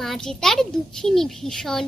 মাঝে তার দুঃখিনী ভীষণ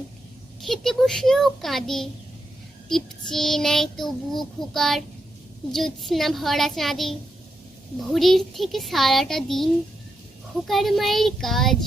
খেতে বসেও কাঁদে। টিপচে নেয় তবুও খোকার জ্যোৎস্না ভরা চাঁদে। ভোরের থেকে সারাটা দিন খোকার মায়ের কাজ।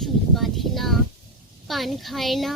চুল বাঁধে না পান খায় না,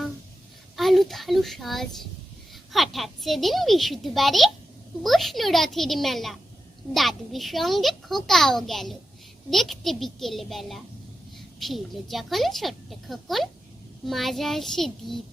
আলু থালু সাজ। হঠাৎ সেদিন বৃহস্পতিবারে বসল রথের মেলা। দাদুর সঙ্গে খোকাও গেল, দেখতে বিকেলে বেলা ফিরল যখন ছোট্ট খোকন মাজা সে দ্বীপ,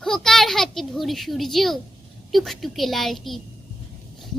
খোকার হাতে ভোর সূর্য, টুকটুকে লাল টিপ,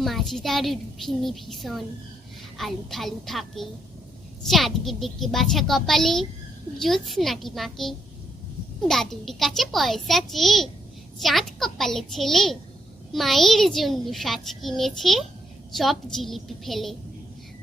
মাঝে তার রুখিনি ভীষণ আলু থালু থাকে, চাঁদকে ডেকে বাছা কপালে, জ্যোৎস্নাটি মাকে, দাদুর কাছে পয়সা চেয়ে, চাঁদ কপালে ছেলে, মায়ের জন্য সাজ কিনেছে, চপ জিলিপি ফেলে,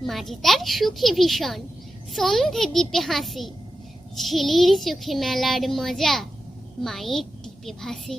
মাঝে তার সুখী ভীষণ সন্ধে দ্বীপে হাসে। ছেলের চোখে মেলার মজা মায়ের টিপে ভাসে।